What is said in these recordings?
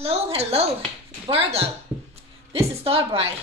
Hello, hello, Virgo. This is Starbright.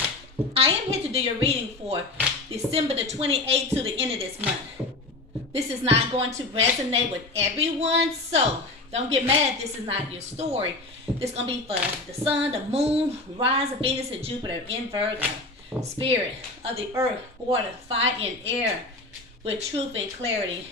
I am here to do your reading for December the 28th to the end of this month. This is not going to resonate with everyone, so don't get mad this is not your story. This is going to be for the sun, the moon, rise of Venus, and Jupiter in Virgo. Spirit of the earth, water, fire, and air with truth and clarity.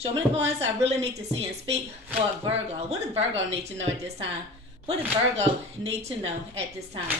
Show me the points I really need to see and speak for Virgo. What does Virgo need to know at this time? What does Virgo need to know at this time?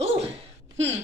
Ooh, hmm.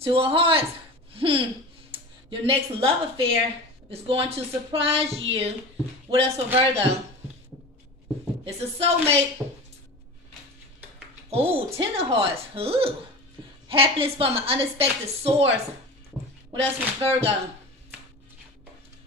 Two of hearts. Hmm. Your next love affair is going to surprise you. What else for Virgo? It's a soulmate. Oh, ten of hearts. Ooh. Happiness from an unexpected source. What else for Virgo?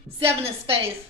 Seven of spades.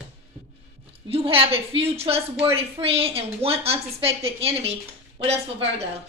You have a few trustworthy friend and one unsuspected enemy. What else for Virgo?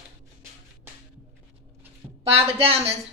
Five of diamonds.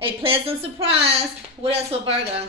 A pleasant surprise. What else for Virgo?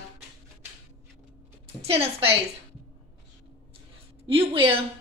Ten of spades. You will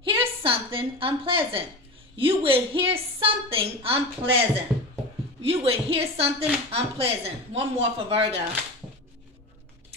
hear something unpleasant. You will hear something unpleasant. You will hear something unpleasant. One more for Virgo.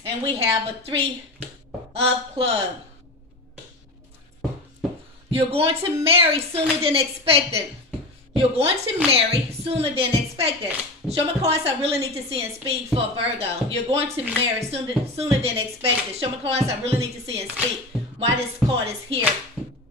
And we have a three of club. You're going to marry sooner than expected. You're going to marry sooner than expected. Show me cards I really need to see and speak for Virgo. You're going to marry sooner, sooner than expected. Show me cards I really need to see and speak. Why this card is here.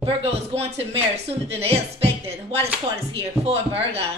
Virgo is going to marry sooner than expected. Why this card is here for Virgo.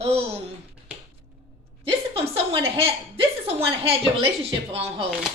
Oh. This is from someone that had this is someone that had your relationship on hold.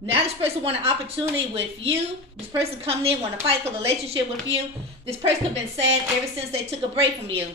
Now this person want an opportunity with you. This person coming in want to fight for a relationship with you. This person been sad ever since they took a break from you.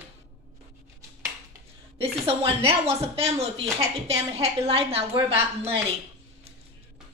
This is someone that wants a family with you. Happy family, happy life. Not worry about money.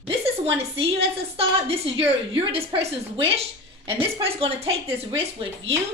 This is one to see you as a star. This is your you're this person's wish, and this person's gonna take this risk with you.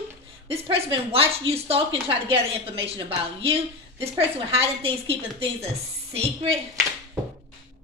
This person been watching you, stalking, trying to gather information about you. This person been hiding things, keeping things a secret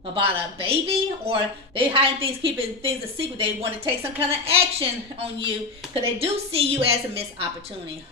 about a baby, or they hiding things, keeping things a secret. They want to take some kind of action on you because they do see you as a missed opportunity.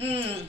Mm.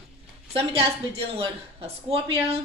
Some of you guys been dealing with a Scorpio,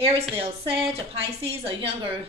Aries, Leo, Sag, a Pisces, a younger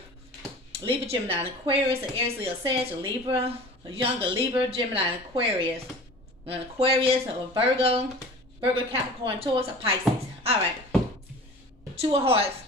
Libra, Gemini, Aquarius, an Aries, Leo, Sag, a Libra, a younger Libra, Gemini, Aquarius an Aquarius or Virgo, Virgo, Capricorn, Taurus, or Pisces. All right. Two of hearts.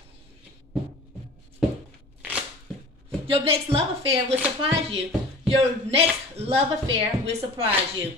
Your next love affair will surprise you. Your next love affair will surprise you.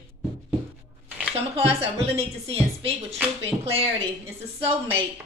Some cards I really need to see and speak with truth and clarity. It's a soulmate.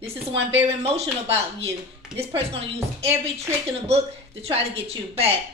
This is one very emotional about you. This person's going to use every trick in the book to try to get you back.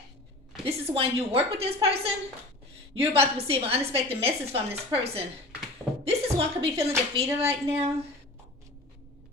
This is when you work with this person, you're about to receive an unexpected message from this person. This is one could be feeling defeated right now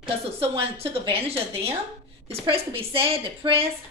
because someone took advantage of them. This person could be sad, depressed,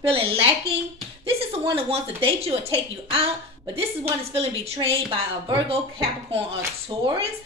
feeling lacking. This is the one that wants to date you or take you out, but this is one that's feeling betrayed by a Virgo, Capricorn, or Taurus.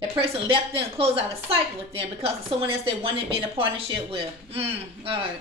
That person left them closed out a cycle with them because of someone else they wanted to be in a partnership with. Mm, all right.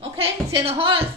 Okay, Ten of Hearts.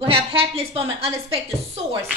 To have happiness from an unexpected source.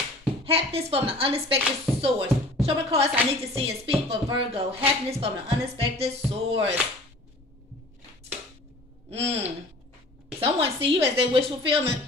Happiness from an unexpected source. Show me cards I need to see and speak for Virgo. Happiness from an unexpected source. Mm. Someone see you as they wish fulfillment.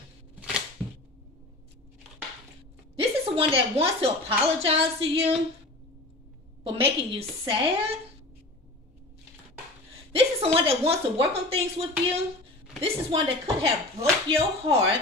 This is the one that wants to apologize to you for making you sad. This is someone that wants to work on things with you. This is one that could have broke your heart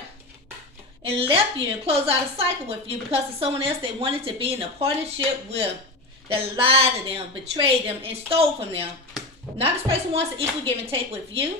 and left you and closed out a cycle with you because of someone else they wanted to be in a partnership with that lied to them, betrayed them, and stole from them. Now this person wants to equal give and take with you.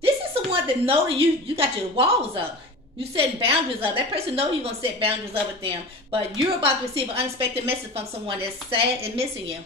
This is someone that know that you you got your walls up. You setting boundaries up. That person know you're gonna set boundaries up with them, but you're about to receive an unexpected message from someone that's sad and missing you.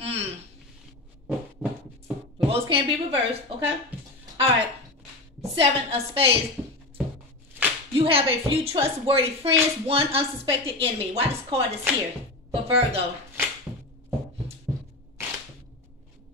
Hmm. The roles can't be reversed, okay? All right. Seven of spades. You have a few trustworthy friends, one unsuspected enemy. Why this card is here for Virgo?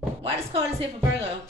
Why this card is here for Virgo?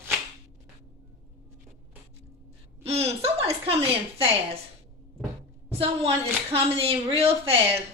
Mm, someone is coming in fast. Someone is coming in real fast.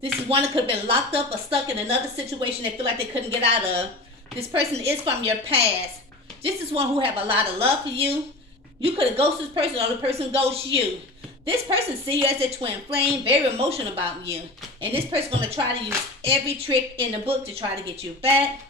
This is one that could have been locked up or stuck in another situation they feel like they couldn't get out of. This person is from your past. This is one who have a lot of love for you. You could have ghosted this person or the person ghosts you. This person see you as a twin flame, very emotional about you. And this person going to try to use every trick in the book to try to get you back.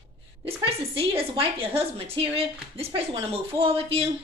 This person see you as a wife, your husband material. This person want to move forward with you.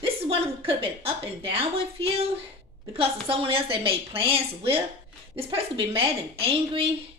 This is one who could have been up and down with you because of someone else they made plans with. This person could be mad and angry.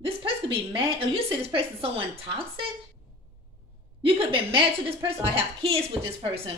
This person could be mad. Oh, you see this person someone toxic? You could have been married to this person or have kids with this person.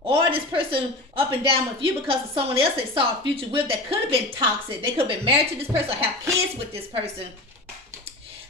Or this person up and down with you because of someone else they saw a future with that could have been toxic. They could have been married to this person or have kids with this person.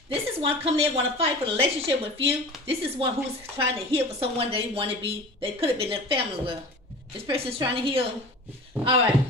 This is one coming in want to fight for the relationship with you. This is one who's trying to heal for someone they want to be, they could have been in family with. This person is trying to heal. All right.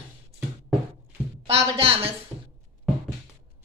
Five of diamonds.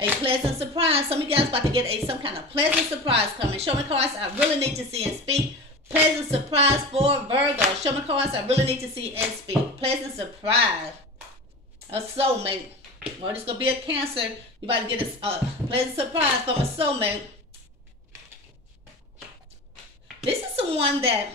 A pleasant surprise. Some of you guys about to get a some kind of pleasant surprise coming. Show me cards I really need to see and speak. Pleasant surprise for Virgo. Show me cards I really need to see and speak. Pleasant surprise. A soulmate. Or this gonna be a cancer. You about to get a, a pleasant surprise from a soulmate. This is someone that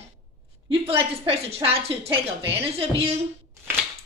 you feel like this person tried to take advantage of you.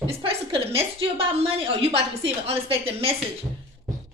This person could have messaged you about money, or you about to receive an unexpected message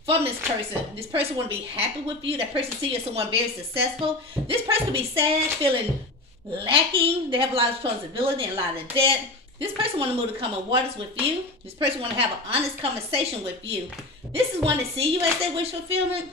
from this person. This person want to be happy with you. That person see you as someone very successful. This person could be sad, feeling lacking. They have a lot of responsibility and a lot of debt. This person want to move to common waters with you. This person want to have an honest conversation with you. This is one to see you as their wish fulfillment.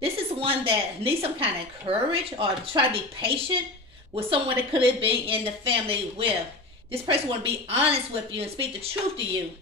This is one that needs some kind of courage or try to be patient with someone that could have been in the family with. This person want to be honest with you and speak the truth to you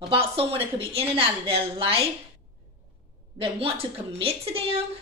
about someone that could be in and out of their life that want to commit to them,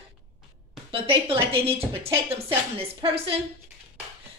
but they feel like they need to protect themselves from this person.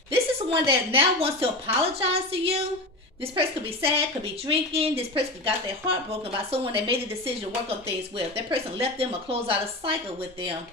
This is one that now wants to apologize to you. This person could be sad, could be drinking. This person got their heart broken by someone they made a decision to work on things with. That person left them or closed out a cycle with them.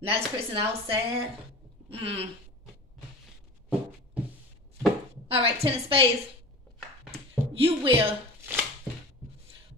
Now this person out sad. Hmm. All right, ten of spades. You will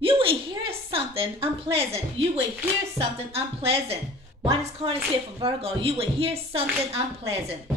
you will hear something unpleasant. You will hear something unpleasant. Why this card is here for Virgo? You will hear something unpleasant.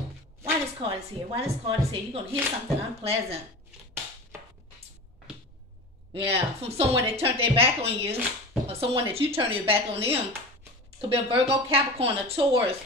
Why this card is here? Why this card is here? You're going to hear something unpleasant. Yeah, from someone that turned their back on you. Or someone that you turned your back on them. Could be a Virgo, Capricorn, or Taurus.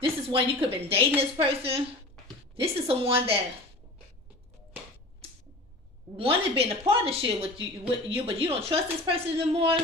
This is when you could have been dating this person. This is someone that wanted to be in a partnership with you, with you, but you don't trust this person anymore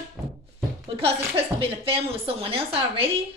because this person could be in a family with someone else already.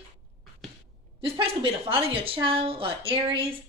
This person could be the father of your child or Aries,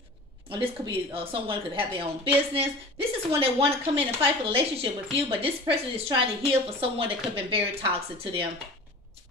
or this could be uh, someone could have their own business. This is one that want to come in and fight for relationship with you, but this person is trying to heal for someone that could have been very toxic to them,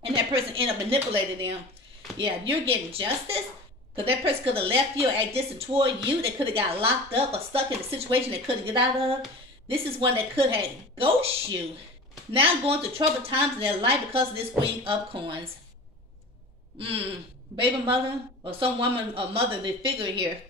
and that person end up manipulating them. Yeah, you're getting justice. Because that person could have left you or act distant toward you. They could have got locked up or stuck in a situation they couldn't get out of. This is one that could have ghost you. Now going through troubled times in their life because of this queen of coins. Hmm. Baby mother or some woman or motherly figure here.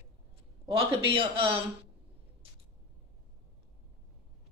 Or it could be a um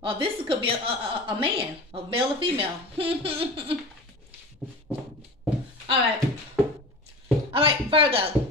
or this could be a, a, a man, a male or female. All right. All right, Virgo.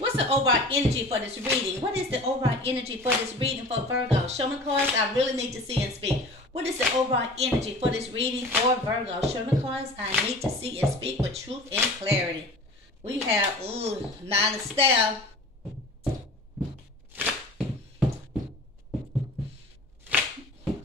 What's the overall energy for this reading? What is the overall energy for this reading for Virgo? Show me cards I really need to see and speak. What is the overall energy for this reading for Virgo? Show me cards I need to see and speak with truth and clarity. We have, ooh, nine of staff.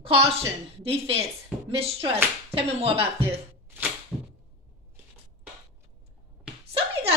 Caution, defense, mistrust. Tell me more about this.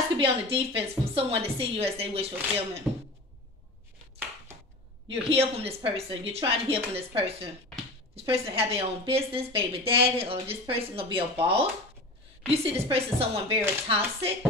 Could be on the defense from someone to see you as they wish fulfillment. You're healed from this person. You're trying to heal from this person. This person have their own business, baby daddy, or this person gonna be a boss. You see this person someone very toxic.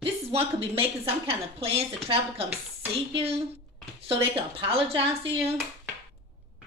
This is one could be making some kind of plans to travel to come see you so they can apologize to you.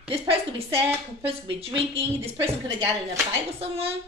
This person could be sad. This person could be drinking. This person could have gotten in a fight with someone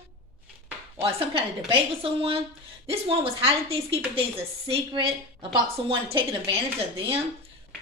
or some kind of debate with someone. This one was hiding things, keeping things a secret about someone taking advantage of them.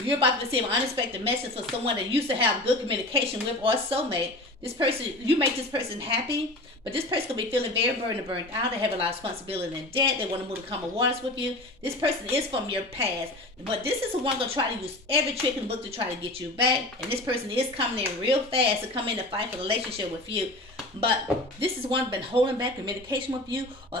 You're about to receive an unexpected message from someone that used to have good communication with or soulmate. This person, you make this person happy, but this person could be feeling very burdened and burnt out. They have a lot of responsibility and debt. They want to move to common waters with you. This person is from your past, but this is the one going to try to use every trick and book to try to get you back. And this person is coming in real fast to come in to fight for the relationship with you. But this is one been holding back communication with you or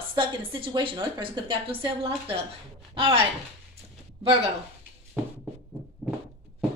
stuck in a situation, or this person could have got themselves locked up. All right, Virgo.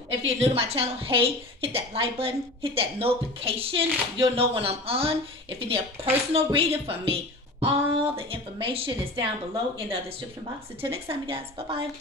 If you're new to my channel, hey, hit that like button, hit that notification. You'll know when I'm on. If you need a personal reading from me, all the information is down below in the description box. Until next time, you guys. Bye-bye.